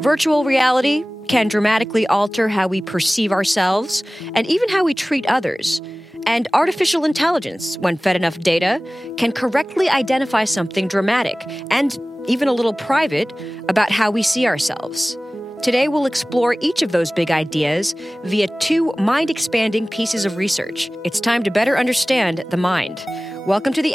Virtual reality can dramatically alter how we perceive ourselves and even how we treat others. And artificial intelligence, when fed enough data, can correctly identify something dramatic and even a little private about how we see ourselves. Today, we'll explore each of those big ideas via two mind expanding pieces of research. It's time to better understand the mind. Welcome to the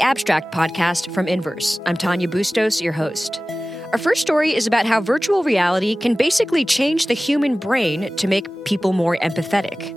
Abstract Podcast from Inverse. I'm Tanya Bustos, your host. Our first story is about how virtual reality can basically change the human brain to make people more empathetic.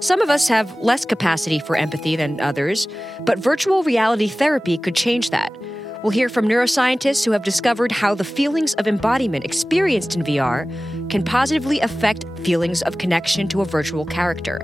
Some of us have less capacity for empathy than others, but virtual reality therapy could change that. We'll hear from neuroscientists who have discovered how the feelings of embodiment experienced in VR can positively affect feelings of connection to a virtual character,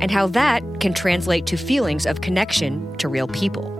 and how that can translate to feelings of connection to real people.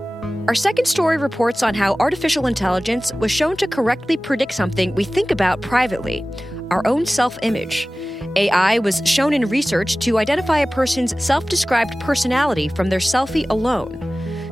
Our second story reports on how artificial intelligence was shown to correctly predict something we think about privately our own self image. AI was shown in research to identify a person's self described personality from their selfie alone.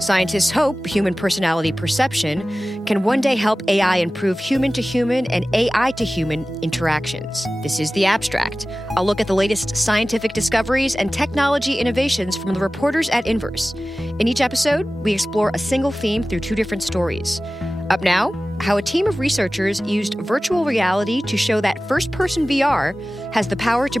Scientists hope human personality perception can one day help AI improve human to human and AI to human interactions. This is The Abstract. I'll look at the latest scientific discoveries and technology innovations from the reporters at Inverse. In each episode, we explore a single theme through two different stories. Up now, how a team of researchers used virtual reality to show that first person VR has the power to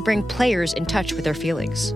bring players in touch with their feelings.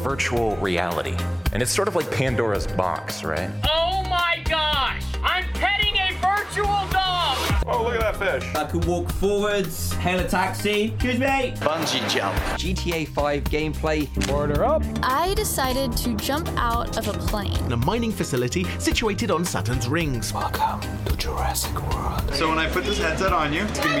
Virtual reality. And it's sort of like Pandora's box, right? Oh my gosh! I'm petting a virtual dog! Oh, look at that fish. I could walk forwards, hail a taxi. Excuse me. Bungee jump. GTA 5 gameplay. Order up. I decided to jump out of a plane. In a mining facility situated on Saturn's rings. Welcome to Jurassic World. So when I put this headset on you, it's gonna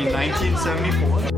be 1974.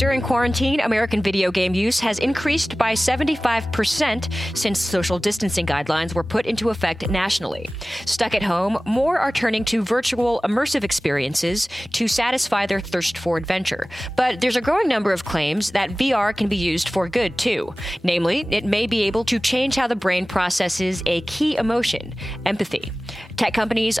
During quarantine, American video game use has increased by 75% since social distancing guidelines were put into effect nationally. Stuck at home, more are turning to virtual immersive experiences to satisfy their thirst for adventure. But there's a growing number of claims that VR can be used for good too. Namely, it may be able to change how the brain processes a key emotion, empathy. Tech companies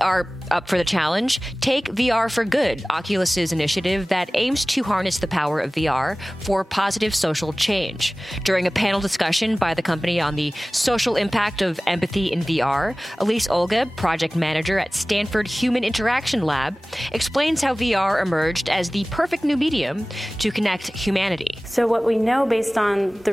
are up for the challenge. Take VR for Good, Oculus's initiative that aims to harness the power of VR for positive social change. During a panel discussion by the company on the social impact of empathy in VR, Elise Ogle, project manager at Stanford Human Interaction Lab, explains how VR emerged as the perfect new medium to connect humanity. So, what we know based on the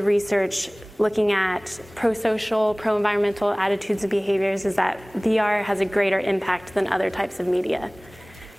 research looking at pro social, pro environmental attitudes and behaviors is that VR has a greater impact than other types of media.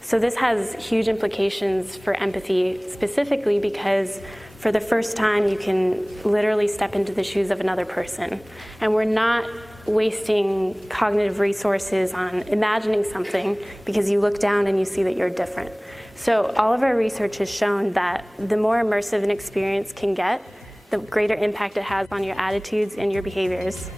So this has huge implications for empathy, specifically because for the first time you can literally step into the shoes of another person. And we're not wasting cognitive resources on imagining something because you look down and you see that you're different. So all of our research has shown that the more immersive an experience can get, the greater impact it has on your attitudes and your behaviors.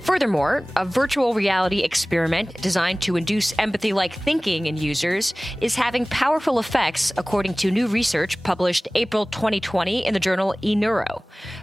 Furthermore, a virtual reality experiment designed to induce empathy like thinking in users is having powerful effects, according to new research published April 2020 in the journal eNeuro.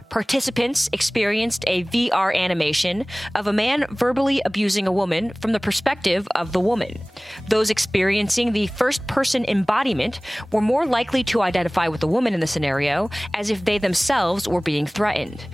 Participants experienced a VR animation of a man verbally abusing a woman from the perspective of the woman. Those experiencing the first person embodiment were more likely to identify with the woman in the scenario as if they themselves were being threatened threatened.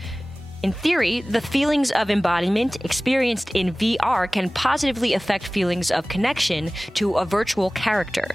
In theory, the feelings of embodiment experienced in VR can positively affect feelings of connection to a virtual character.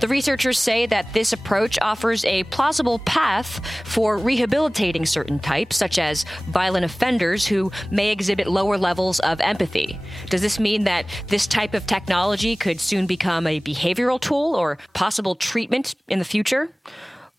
The researchers say that this approach offers a plausible path for rehabilitating certain types, such as violent offenders who may exhibit lower levels of empathy. Does this mean that this type of technology could soon become a behavioral tool or possible treatment in the future?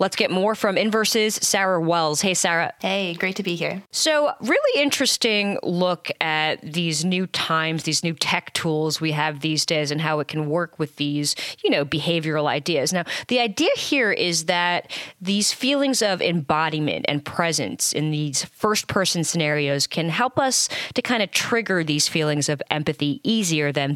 Let's get more from Inverse's Sarah Wells. Hey, Sarah. Hey, great to be here. So, really interesting look at these new times, these new tech tools we have these days, and how it can work with these, you know, behavioral ideas. Now, the idea here is that these feelings of embodiment and presence in these first person scenarios can help us to kind of trigger these feelings of empathy easier than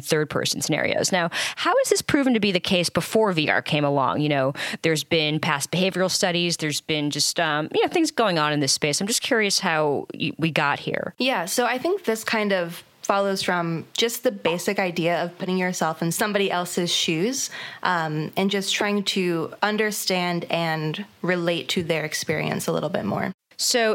third person scenarios. Now, how has this proven to be the case before VR came along? You know, there's been past behavior behavioral studies. There's been just um, you know things going on in this space. I'm just curious how we got here. Yeah, so I think this kind of follows from just the basic idea of putting yourself in somebody else's shoes um, and just trying to understand and relate to their experience a little bit more. So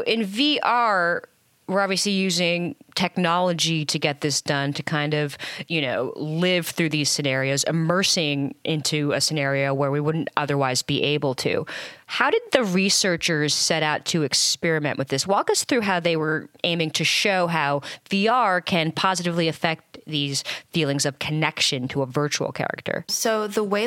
in VR, we're obviously using technology to get this done to kind of, you know, live through these scenarios, immersing into a scenario where we wouldn't otherwise be able to. How did the researchers set out to experiment with this? Walk us through how they were aiming to show how VR can positively affect these feelings of connection to a virtual character. So, the way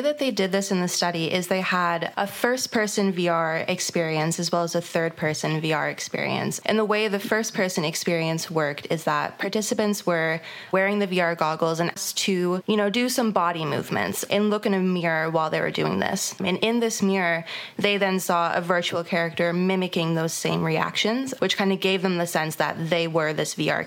that they did this in the study is they had a first person VR experience as well as a third person VR experience. And the way the first person experience worked is that participants were wearing the VR goggles and asked to, you know, do some body movements and look in a mirror while they were doing this. And in this mirror, they then saw a virtual character mimicking those same reactions, which kind of gave them the sense that they were this VR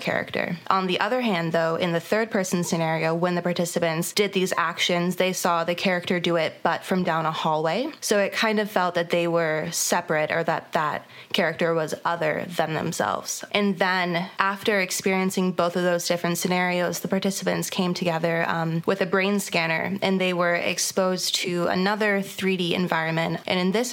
character. On the other hand, though, in the third person scenario, when the participants did these actions, they saw the character do it, but from down a hallway. So it kind of felt that they were separate or that that character was other than themselves. And then after experiencing both of those different scenarios, the participants came together um, with a brain scanner and they were exposed to another 3D environment. And in this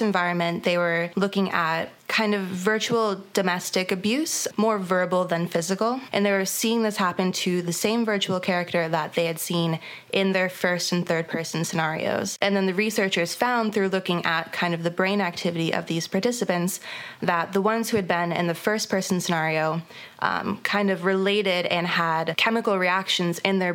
environment, they were looking at kind of virtual domestic abuse, more verbal than physical. And they were seeing this happen to the same virtual character that they had seen in their first and third person scenarios. And then the researchers found through looking at kind of the brain activity of these participants that the ones who had been in the first person scenario um, kind of related and had chemical reactions in their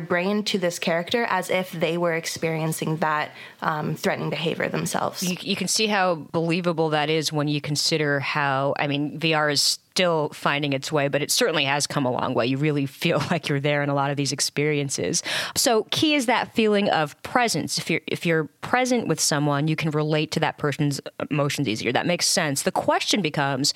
brain to this character as if they were experiencing that um, threatening behavior themselves. You, you can see how believable that is when you consider how, I mean, VR is still finding its way, but it certainly has come a long way. You really feel like you're there in a lot of these experiences. So key is that feeling of presence. If you're if you're present with someone, you can relate to that person's emotions easier. That makes sense. The question becomes,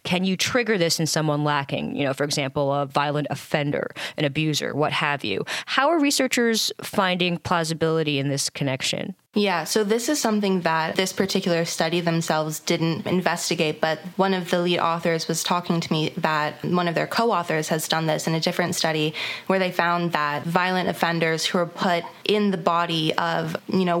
can you trigger this in someone lacking? You know, for example, a violent offender, an abuser, what have you. How are researchers finding plausibility in this connection? Yeah, so this is something that this particular study themselves didn't investigate, but one of the lead authors was talking to me that one of their co authors has done this in a different study where they found that violent offenders who are put in the body of, you know,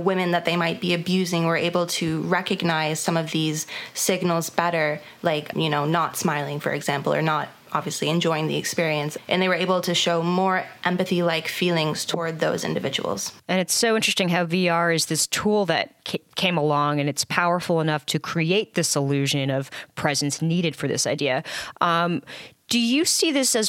women that they might be abusing were able to recognize some of these signals better, like, you know, not smiling, for example, or not obviously enjoying the experience. And they were able to show more empathy like feelings toward those individuals. And it's so interesting how VR is this tool that came along and it's powerful enough to create this illusion of presence needed for this idea. Um, do you see this as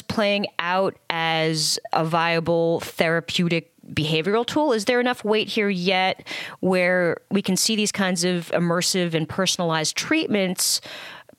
playing out as a viable therapeutic behavioral tool? Is there enough weight here yet where we can see these kinds of immersive and personalized treatments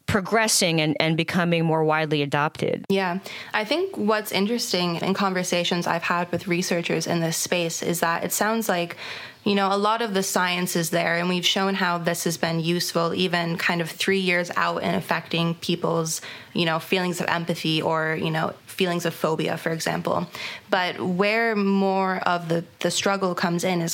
progressing and, and becoming more widely adopted. Yeah. I think what's interesting in conversations I've had with researchers in this space is that it sounds like you know, a lot of the science is there, and we've shown how this has been useful even kind of three years out in affecting people's, you know, feelings of empathy or, you know, feelings of phobia, for example. But where more of the, the struggle comes in is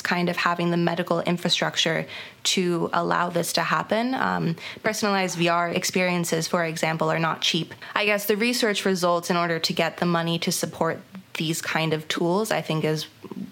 kind of having the medical infrastructure to allow this to happen. Um, personalized VR experiences, for example, are not cheap. I guess the research results in order to get the money to support these kind of tools, I think, is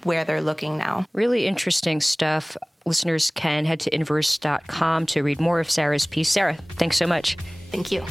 where they're looking now. Really interesting stuff. Listeners can head to inverse.com to read more of Sarah's piece. Sarah, thanks so much. Thank you.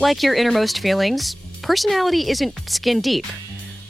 Like your innermost feelings, personality isn't skin deep.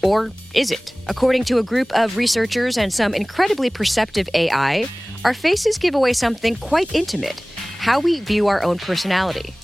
Or is it? According to a group of researchers and some incredibly perceptive AI, our faces give away something quite intimate how we view our own personality.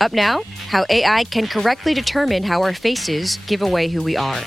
Up now, how AI can correctly determine how our faces give away who we are.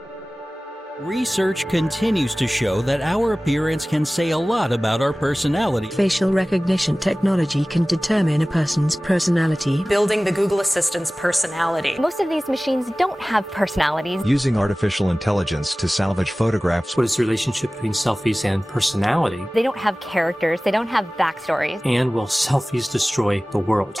Research continues to show that our appearance can say a lot about our personality. Facial recognition technology can determine a person's personality. Building the Google Assistant's personality. Most of these machines don't have personalities. Using artificial intelligence to salvage photographs. What is the relationship between selfies and personality? They don't have characters, they don't have backstories. And will selfies destroy the world?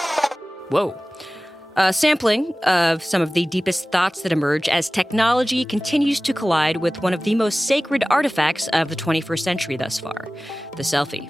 Whoa. A sampling of some of the deepest thoughts that emerge as technology continues to collide with one of the most sacred artifacts of the 21st century thus far the selfie.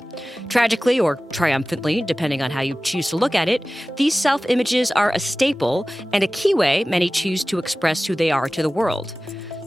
Tragically, or triumphantly, depending on how you choose to look at it, these self images are a staple and a key way many choose to express who they are to the world.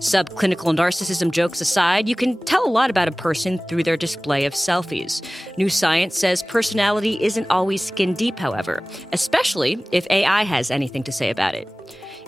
Subclinical narcissism jokes aside, you can tell a lot about a person through their display of selfies. New science says personality isn't always skin deep, however, especially if AI has anything to say about it.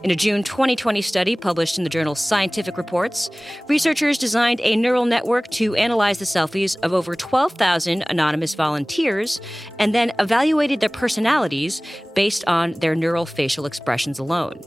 In a June 2020 study published in the journal Scientific Reports, researchers designed a neural network to analyze the selfies of over 12,000 anonymous volunteers and then evaluated their personalities based on their neural facial expressions alone.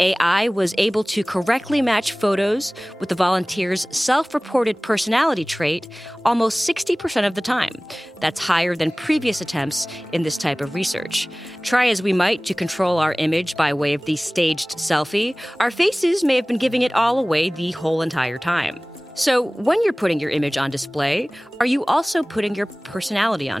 AI was able to correctly match photos with the volunteer's self reported personality trait almost 60% of the time. That's higher than previous attempts in this type of research. Try as we might to control our image by way of the staged selfie, our faces may have been giving it all away the whole entire time. So, when you're putting your image on display, are you also putting your personality on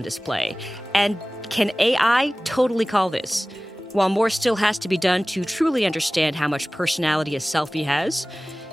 display? And can AI totally call this? While more still has to be done to truly understand how much personality a selfie has,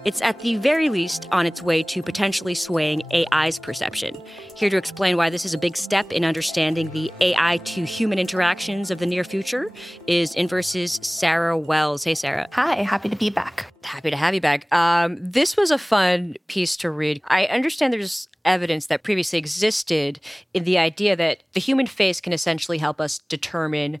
it's at the very least on its way to potentially swaying AI's perception. Here to explain why this is a big step in understanding the AI to human interactions of the near future is Inverse's Sarah Wells. Hey, Sarah. Hi, happy to be back. Happy to have you back. Um, this was a fun piece to read. I understand there's evidence that previously existed in the idea that the human face can essentially help us determine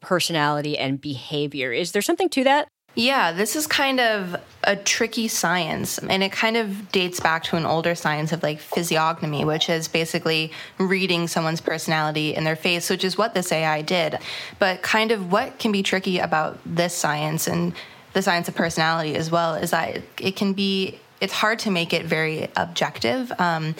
personality and behavior. Is there something to that? Yeah, this is kind of a tricky science, and it kind of dates back to an older science of like physiognomy, which is basically reading someone's personality in their face, which is what this AI did. But kind of what can be tricky about this science and the science of personality as well is that it can be it's hard to make it very objective, um,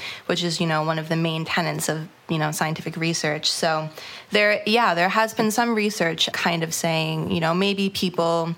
which is you know one of the main tenets of you know scientific research. So there, yeah, there has been some research kind of saying you know maybe people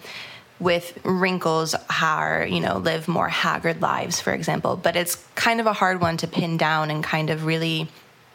with wrinkles are you know live more haggard lives, for example. But it's kind of a hard one to pin down and kind of really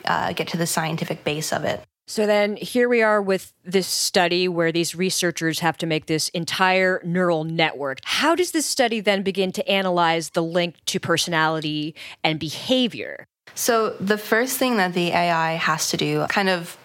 uh, get to the scientific base of it. So then here we are with this study where these researchers have to make this entire neural network. How does this study then begin to analyze the link to personality and behavior? So the first thing that the AI has to do, kind of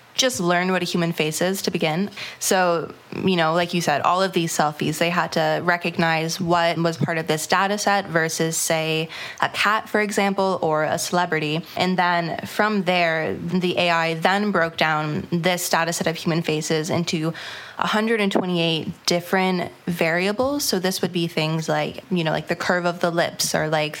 just learn what a human face is to begin. So, you know, like you said, all of these selfies, they had to recognize what was part of this data set versus, say, a cat, for example, or a celebrity. And then from there, the AI then broke down this data set of human faces into 128 different variables. So this would be things like, you know, like the curve of the lips or like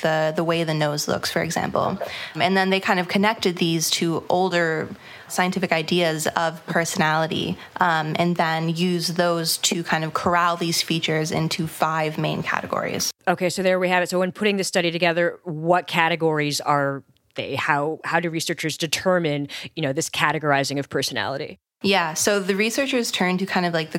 the the way the nose looks, for example. And then they kind of connected these to older scientific ideas of personality um, and then use those to kind of corral these features into five main categories. Okay, so there we have it. So when putting the study together, what categories are they? How how do researchers determine, you know, this categorizing of personality? Yeah, so the researchers turned to kind of like the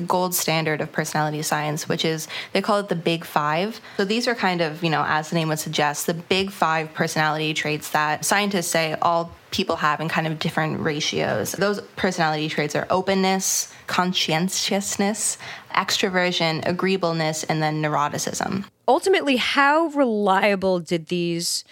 gold standard of personality science, which is they call it the big five. So these are kind of, you know, as the name would suggest, the big five personality traits that scientists say all people have in kind of different ratios. Those personality traits are openness, conscientiousness, extroversion, agreeableness, and then neuroticism. Ultimately, how reliable did these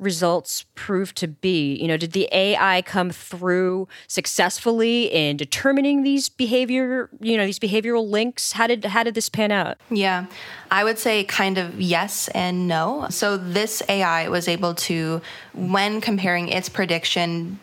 results prove to be? You know, did the AI come through successfully in determining these behavior, you know, these behavioral links? How did how did this pan out? Yeah. I would say kind of yes and no. So this AI was able to when comparing its prediction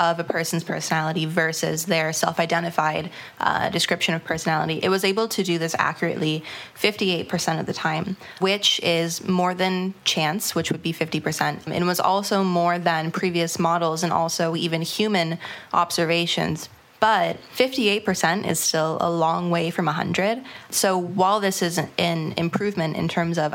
of a person's personality versus their self identified uh, description of personality. It was able to do this accurately 58% of the time, which is more than chance, which would be 50%. And was also more than previous models and also even human observations but 58% is still a long way from 100 so while this is an improvement in terms of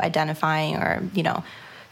identifying or you know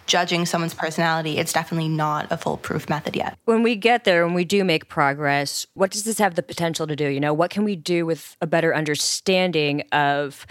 judging someone's personality, it's definitely not a foolproof method yet. When we get there, when we do make progress, what does this have the potential to do? You know, what can we do with a better understanding of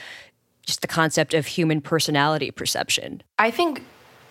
just the concept of human personality perception? I think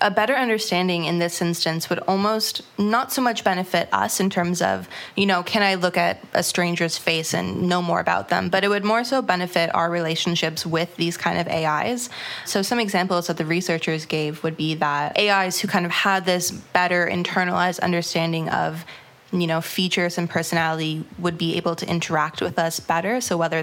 a better understanding in this instance would almost not so much benefit us in terms of, you know, can I look at a stranger's face and know more about them, but it would more so benefit our relationships with these kind of AIs. So, some examples that the researchers gave would be that AIs who kind of had this better internalized understanding of you know features and personality would be able to interact with us better. So whether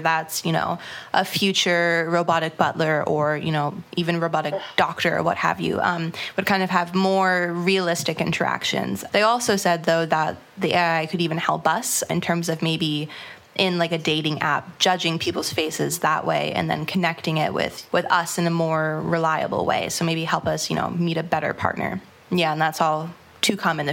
that's you know a future robotic butler or you know even robotic doctor or what have you um, would kind of have more realistic interactions. They also said though that the ai could even help us in terms of maybe in like a dating app judging people's faces that way and then connecting it with with us in a more reliable way. So maybe help us you know meet a better partner. Yeah and that's all to come in the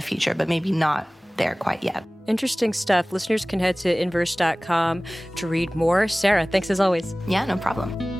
future but maybe not there quite yet. Interesting stuff. Listeners can head to inverse.com to read more. Sarah, thanks as always. Yeah, no problem.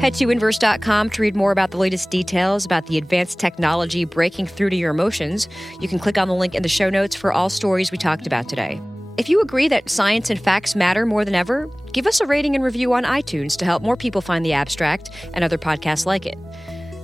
Head to inverse.com to read more about the latest details about the advanced technology breaking through to your emotions. You can click on the link in the show notes for all stories we talked about today. If you agree that science and facts matter more than ever, give us a rating and review on iTunes to help more people find the abstract and other podcasts like it.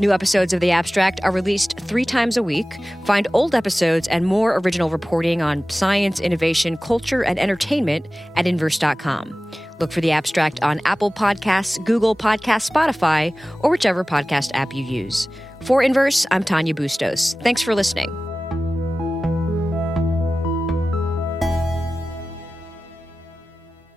New episodes of The Abstract are released three times a week. Find old episodes and more original reporting on science, innovation, culture, and entertainment at inverse.com. Look for The Abstract on Apple Podcasts, Google Podcasts, Spotify, or whichever podcast app you use. For Inverse, I'm Tanya Bustos. Thanks for listening.